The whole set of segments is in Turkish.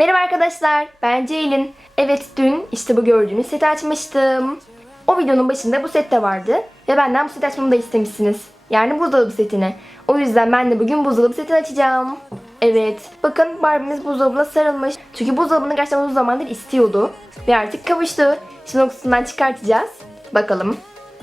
Merhaba arkadaşlar, ben Ceylin. Evet dün işte bu gördüğünüz seti açmıştım. O videonun başında bu set de vardı ve benden bu seti açmamı da istemişsiniz. Yani buzdolabı setini. O yüzden ben de bugün buzdolabı setini açacağım. Evet, bakın Barbie'miz buzdolabına sarılmış. Çünkü buzdolabını gerçekten uzun zamandır istiyordu. Ve artık kavuştu. Şimdi o kutusundan çıkartacağız. Bakalım.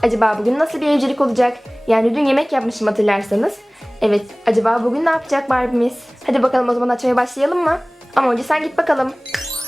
Acaba bugün nasıl bir evcilik olacak? Yani dün yemek yapmışım hatırlarsanız. Evet, acaba bugün ne yapacak Barbie'miz? Hadi bakalım o zaman açmaya başlayalım mı? Ama önce sen git bakalım.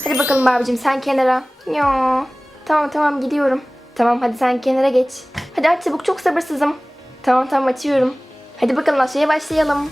Hadi bakalım Barbie'cim sen kenara. Ya. Tamam tamam gidiyorum. Tamam hadi sen kenara geç. Hadi aç çabuk çok sabırsızım. Tamam tamam açıyorum. Hadi bakalım açmaya başlayalım.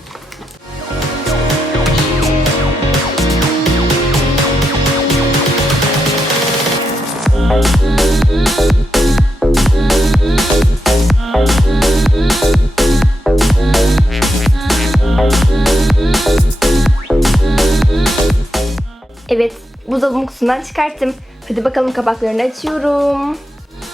Evet, buzdolabı kutusundan çıkarttım. Hadi bakalım kapaklarını açıyorum.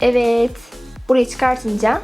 Evet, burayı çıkartınca,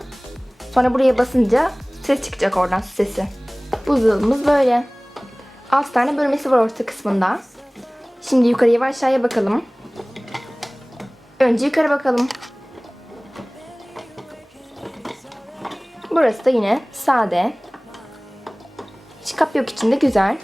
sonra buraya basınca ses çıkacak oradan su sesi. Buzdolabımız böyle. 6 tane bölmesi var orta kısmında. Şimdi yukarıya ve aşağıya bakalım. Önce yukarı bakalım. Burası da yine sade. Hiç kap yok içinde güzel.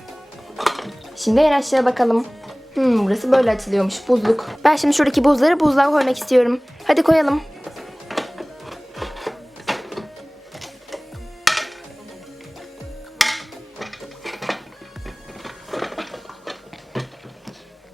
Şimdi en aşağı bakalım. Hmm, burası böyle açılıyormuş buzluk. Ben şimdi şuradaki buzları buzluğa koymak istiyorum. Hadi koyalım.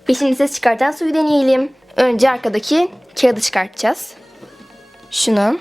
Ve şimdi ses çıkartan suyu deneyelim. Önce arkadaki kağıdı çıkartacağız. Şunu.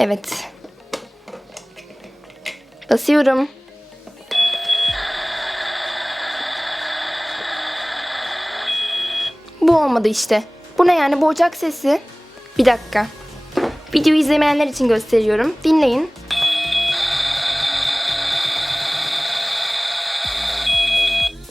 Evet. Basıyorum. Bu olmadı işte. Bu ne yani bu ocak sesi? Bir dakika. Videoyu izlemeyenler için gösteriyorum. Dinleyin.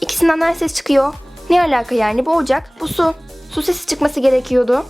İkisinden her ses çıkıyor. Ne alaka yani bu ocak bu su. Su sesi çıkması gerekiyordu.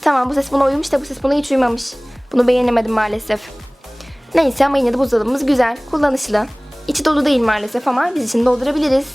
Tamam bu ses buna uymuş da bu ses buna hiç uymamış. Bunu beğenemedim maalesef. Neyse ama yine de buzdolabımız güzel, kullanışlı. İçi dolu değil maalesef ama biz için doldurabiliriz.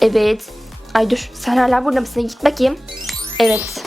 Evet. Ay dur sen hala burada mısın? Git bakayım. Evet.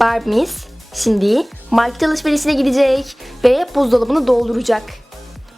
Barbie'miz şimdi market alışverişine gidecek ve buzdolabını dolduracak.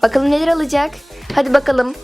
Bakalım neler alacak? Hadi bakalım.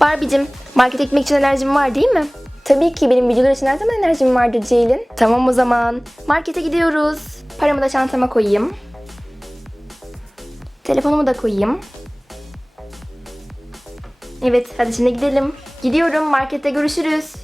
Barbie'cim markete gitmek için enerjim var değil mi? Tabii ki benim videolar için her zaman enerjim vardır Ceylin. Tamam o zaman. Markete gidiyoruz. Paramı da çantama koyayım. Telefonumu da koyayım. Evet hadi şimdi gidelim. Gidiyorum markette görüşürüz.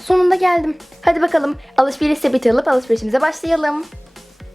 Sonunda geldim. Hadi bakalım alışveriş sepeti alıp alışverişimize başlayalım.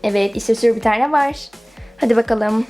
Evet işte şurada bir tane var. Hadi bakalım.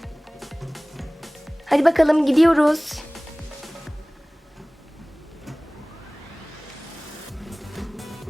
Hadi bakalım gidiyoruz.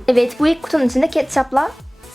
Evet bu ilk kutunun içinde ketçapla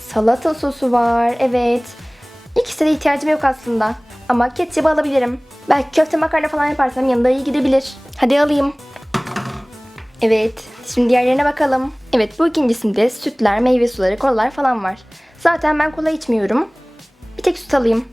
salata sosu var. Evet. İkisine ihtiyacım yok aslında. Ama ketçabı alabilirim. Belki köfte makarna falan yaparsam yanında iyi gidebilir. Hadi alayım. Evet. Şimdi diğerlerine bakalım. Evet bu ikincisinde sütler, meyve suları, kolalar falan var. Zaten ben kola içmiyorum. Bir tek süt alayım.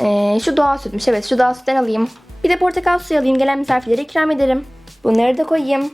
Ee, şu doğal sütmüş. Evet şu doğal sütten alayım. Bir de portakal suyu alayım. Gelen misafirlere ikram ederim. Bunları da koyayım.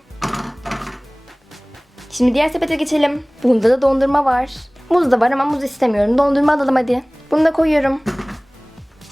Şimdi diğer sepete geçelim. Bunda da dondurma var. Muz da var ama muz istemiyorum. Dondurma alalım hadi. Bunu da koyuyorum.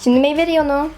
Şimdi meyve reyonu.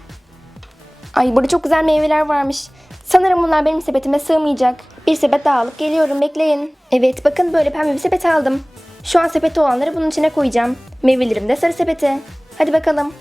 Ay burada çok güzel meyveler varmış. Sanırım bunlar benim sepetime sığmayacak. Bir sepet daha alıp geliyorum bekleyin. Evet bakın böyle pembe bir sepet aldım. Şu an sepette olanları bunun içine koyacağım. Meyvelerim de sarı sepete. Hadi bakalım.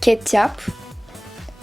Ketçap.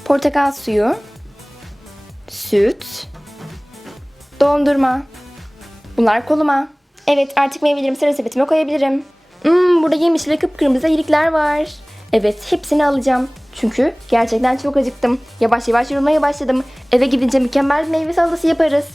Portakal suyu. Süt. Dondurma. Bunlar koluma. Evet artık meyvelerimi sarı sepetime koyabilirim. Hmm, burada yemiş ve kıpkırmızı iyilikler var. Evet hepsini alacağım. Çünkü gerçekten çok acıktım. Yavaş yavaş yorulmaya başladım. Eve gidince mükemmel bir meyve salatası yaparız.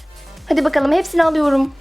Hadi bakalım hepsini alıyorum.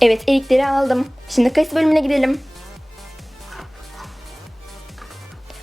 Evet erikleri aldım. Şimdi kayısı bölümüne gidelim.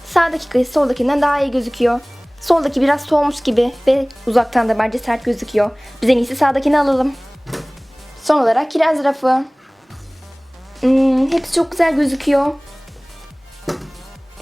Sağdaki kayısı soldakinden daha iyi gözüküyor. Soldaki biraz soğumuş gibi ve uzaktan da bence sert gözüküyor. Biz en iyisi sağdakini alalım. Son olarak kiraz rafı. Hmm, hepsi çok güzel gözüküyor.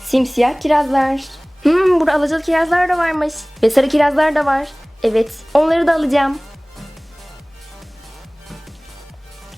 Simsiyah kirazlar. Hmm, burada alacalı kirazlar da varmış. Ve sarı kirazlar da var. Evet, onları da alacağım.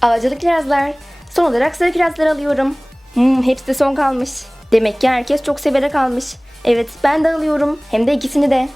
Alacalı kirazlar. Son olarak sarı kirazlar alıyorum. Hmm, hepsi de son kalmış. Demek ki herkes çok severek almış. Evet, ben de alıyorum. Hem de ikisini de.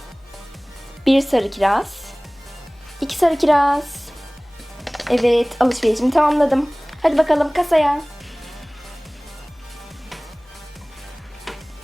Bir sarı kiraz. iki sarı kiraz. Evet, alışverişimi tamamladım. Hadi bakalım kasaya.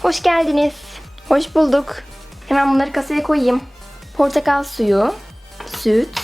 Hoş geldiniz. Hoş bulduk. Hemen bunları kasaya koyayım. Portakal suyu, süt,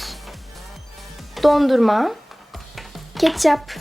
dondurma, ketçap.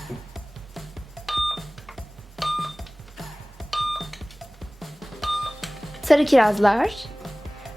Sarı kirazlar,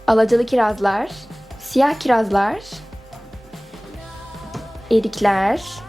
alacalı kirazlar, siyah kirazlar, erikler,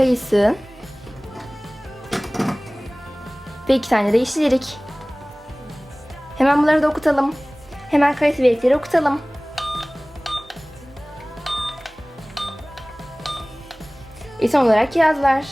kayısı ve iki tane de yeşil erik. Hemen bunları da okutalım. Hemen kayısı ve erikleri okutalım. Ve son olarak kirazlar.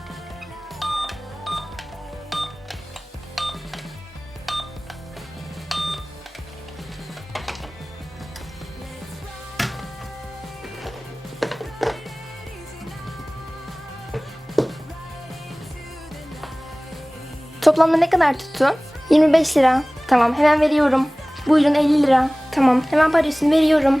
Toplamda ne kadar tuttu? 25 lira. Tamam hemen veriyorum. Buyurun 50 lira. Tamam hemen parasını veriyorum.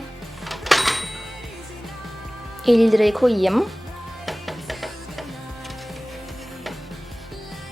50 lirayı koyayım.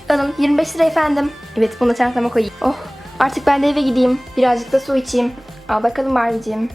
Alın 25 lira efendim. Evet bunu çantama koyayım. Oh artık ben de eve gideyim. Birazcık da su içeyim. Al bakalım Barbie'ciğim.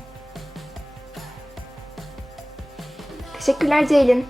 Teşekkürler Ceylin.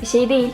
Bir şey değil.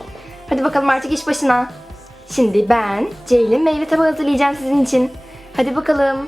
Hadi bakalım artık iş başına. Şimdi ben Ceylin meyve tabağı hazırlayacağım sizin için. Hadi bakalım.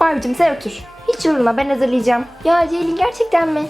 Barbie'cim sen otur. Hiç yorulma ben hazırlayacağım. Ya Ceylin gerçekten mi?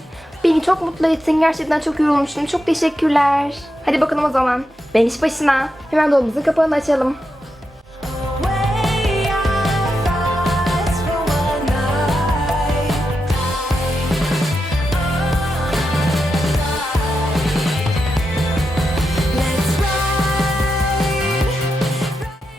Beni çok mutlu ettin. Gerçekten çok yorulmuştum. Çok teşekkürler. Hadi bakalım o zaman. Ben iş başına. Hemen dolabımızın kapağını açalım.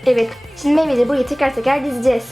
Evet. Şimdi meyveleri buraya teker teker dizeceğiz.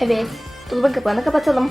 Evet. Dolabın kapağını kapatalım.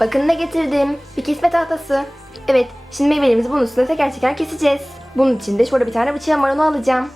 Bakın ne getirdim. Bir kesme tahtası. Evet. Şimdi meyvelerimizi bunun üstüne teker teker keseceğiz. Bunun için de şurada bir tane bıçağım var onu alacağım.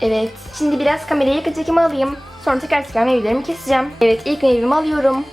Evet. Şimdi biraz kameraya yakın çekimi alayım. Sonra teker teker meyvelerimi keseceğim. Evet ilk meyvemi alıyorum.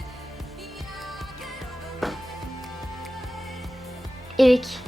Erik.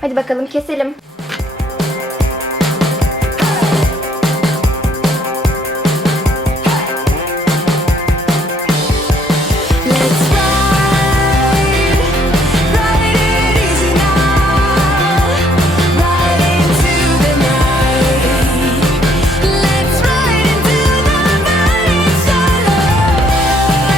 Hadi bakalım keselim.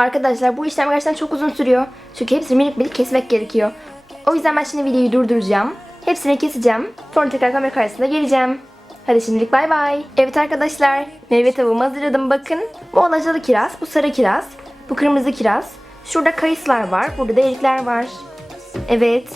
Arkadaşlar bu işlem gerçekten çok uzun sürüyor. Çünkü hepsini minik minik kesmek gerekiyor. O yüzden ben şimdi videoyu durduracağım. Hepsini keseceğim. Sonra tekrar kamera karşısında geleceğim. Hadi şimdilik bay bay. Evet arkadaşlar meyve tavuğumu hazırladım bakın. Bu alacalı kiraz, bu sarı kiraz, bu kırmızı kiraz. Şurada kayısılar var, burada da erikler var. Evet.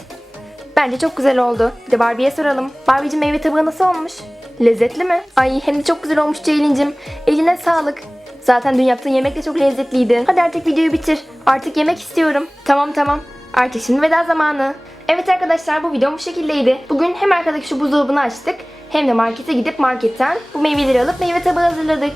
Bence çok güzel oldu. Bir de Barbie'ye soralım. Barbie'cim meyve tabağı nasıl olmuş? Lezzetli mi? Ay hem de çok güzel olmuş Ceylin'cim. Eline sağlık. Zaten dün yaptığın yemek de çok lezzetliydi. Hadi artık videoyu bitir. Artık yemek istiyorum. Tamam tamam. Artık şimdi veda zamanı. Evet arkadaşlar bu videom bu şekildeydi. Bugün hem arkadaki şu buzdolabını açtık hem de markete gidip marketten bu meyveleri alıp meyve tabağı hazırladık.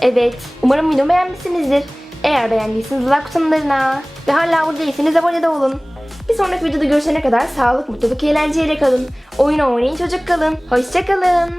Evet, umarım videomu beğenmişsinizdir. Eğer beğendiyseniz like butonlarına ve hala değilseniz abone de olun. Bir sonraki videoda görüşene kadar sağlık, mutluluk, eğlenceyle kalın. Oyun oynayın, çocuk kalın. Hoşçakalın.